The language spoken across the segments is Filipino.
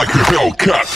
like a Hellcat.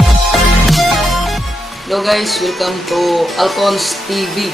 Hello guys, welcome to Alcons TV.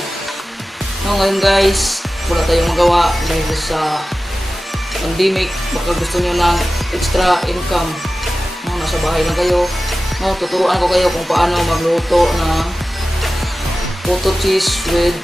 No, ngayon guys, wala tayong magawa dahil sa pandemic. Baka gusto nyo ng extra income. No, nasa bahay lang kayo. No, tuturuan ko kayo kung paano magluto ng puto cheese with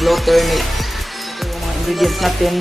blotter meat. Ito yung mga ingredients natin.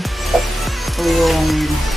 Ito yung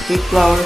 wheat flour,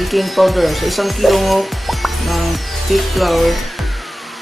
baking powder. Sa isang kilo ng wheat flour,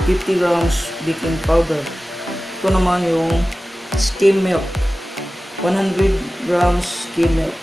50 grams baking powder. Ito naman yung skim milk. 100 grams skim milk.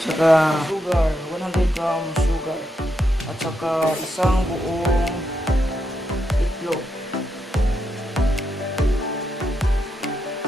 Saka sugar, 100 grams sugar. At saka isang buong itlog.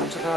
At saka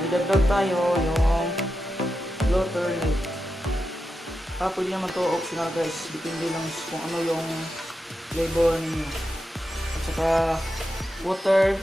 may dagdag tayo yung blotter milk. Ah, pwede naman to optional guys. Depende lang kung ano yung flavor ninyo. At saka water,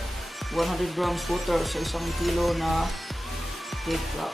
100 grams water sa isang kilo na cake flour.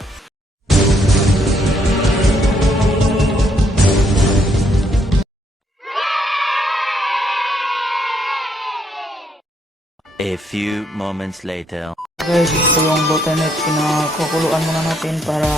A few moments later. Guys, ito yung butternet. Pinakukuluan muna natin para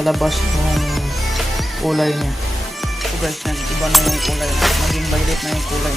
lalabas yung kulay niya. So guys, nag-iba na yung kulay. Naging violet na yung kulay.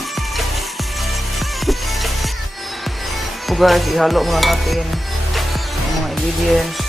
So guys, ihalo muna natin yung mga ingredients.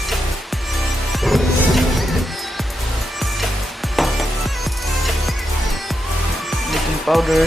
Baking powder.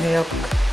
milk.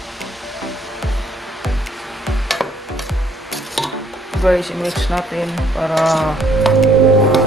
Guys, i-mix natin para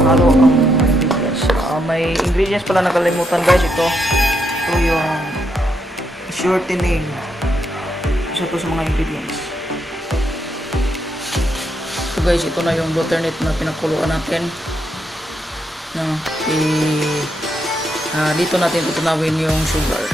halo ang ingredients. Ah, may ingredients pala nakalimutan guys ito. Ito yung shortening. Isa to sa mga ingredients. So guys, ito na yung butternut na pinakuluan natin. No, i ah, dito natin tutunawin yung sugar.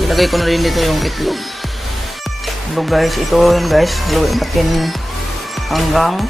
Ilagay ko na rin dito yung itlog. Hello guys, ito yun guys. Haluin natin hanggang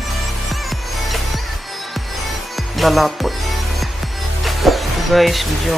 lalapot. So guys, medyo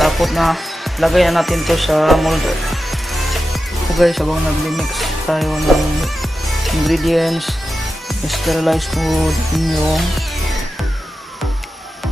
lapot na. Lagay na natin to sa molder. So guys, habang nagli-mix tayo ng ingredients, sterilize din yung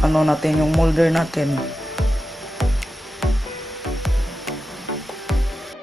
ano natin, yung molder natin.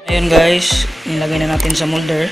Ayun guys, nilagay na natin sa molder.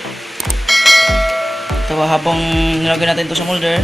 Tawa habang nilagay natin to sa molder,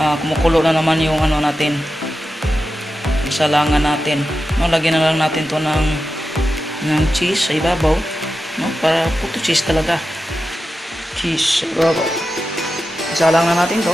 ah, kumukulo na naman yung ano natin. Yung salangan natin. No, lagyan na lang natin to ng ng cheese sa ibabaw, no? Para puto cheese talaga. Cheese sa ibabaw. Isalang na natin to.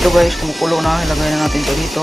Ito guys, kumukulo na. Ilagay na natin to dito.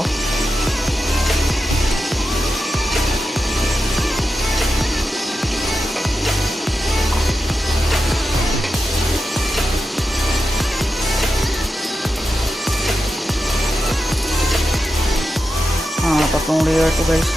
Tatlong layer to guys.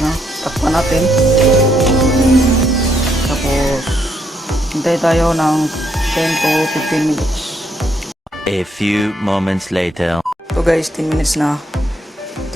No? Takpan natin. Tapos, hintay tayo ng 10 to 15 minutes. A few moments later. So guys, 10 minutes na.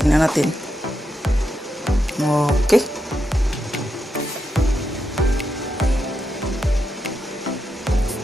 Tingnan natin. Okay.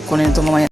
Kunin ito mamaya.